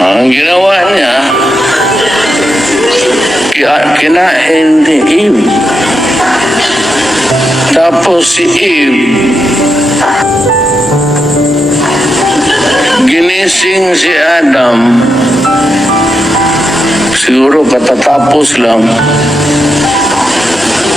Ang ginawa niya, kinain ni Eve. Tapos si Eve, ginising si Adam. Siguro katatapos lang,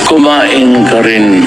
kumain ka rin.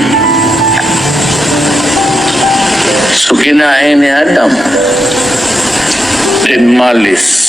So kinain ni Adam. Then malice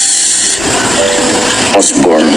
was born.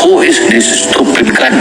Who is this stupid guy?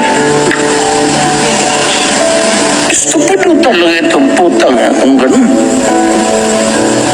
Stupid mo talaga itong putang yan kung ganun.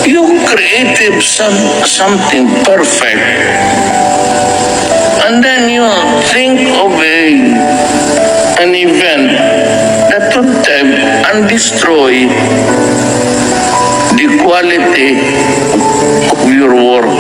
You created some, something perfect and then you think of a, an event destroy the quality of your work.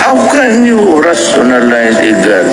How can you rationalize a God?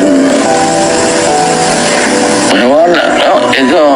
Maniwala, no? Ikaw,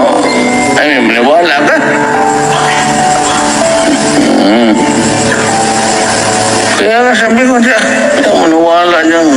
I mean, maniwala ka? Kaya nga sabi ko siya, maniwala niyan.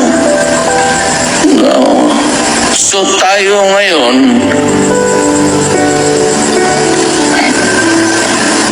No. So tayo ngayon,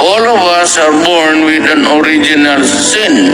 all of us are born with an original sin.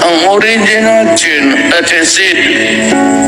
Ang original sin, that is it,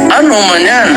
ano man yan?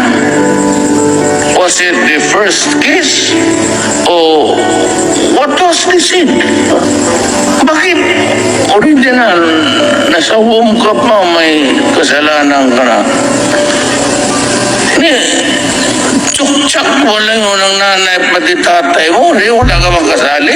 Was it the first kiss? O what was the sin? Bakit original? Nasa womb ka pa, may kasalanan ka na. Tsuktsak wala yun ng nanay pati tatay mo. Di, wala ka makasali.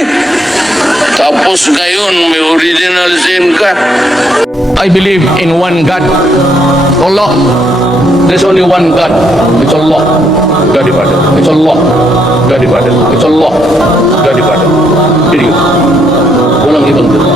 Tapos ngayon, may original sin ka. I believe in one God. Allah. There's only one God. It's Allah. God Father. It's Allah. God Father. It's Allah. God Father. Period. Walang ibang Diyos.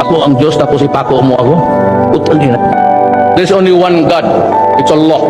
Ako ang Diyos tapos ipako mo ako. Utol din. There's only one God. It's Allah.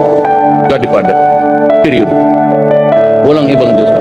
God Father. Period. Walang ibang Diyos.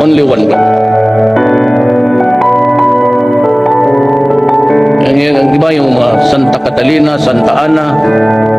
Only one God. Yan, di ba yung mga Santa Catalina, Santa Ana,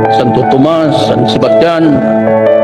Santo Tomas, San Sebastian,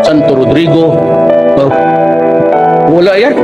Santo Rodrigo. Oh, wala yan.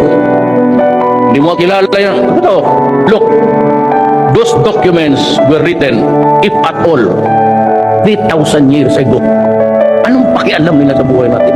Hindi mo kilala yan. Ito, look, those documents were written, if at all, 3,000 years ago. Anong pakialam nila sa buhay natin?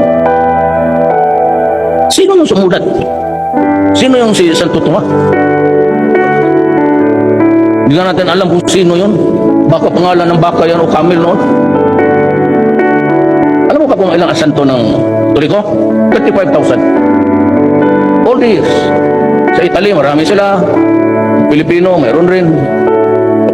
Sino yung sumulat? Sino yung si Santo Tomas? Hindi na natin alam kung sino yun. Baka pangalan ng baka yan o camel noon. Alam mo ka kung ilang asanto ng Turico? 35,000. All these. Sa Italy, marami sila. Pilipino, mayroon rin.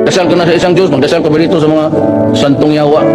Magdasal ka na sa isang Diyos, magdasal ka ba dito sa mga santong yawa?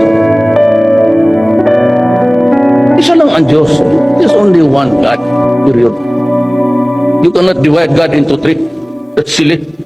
Isa lang ang Diyos. There's only one God. Period. You cannot divide God into three. That's silly.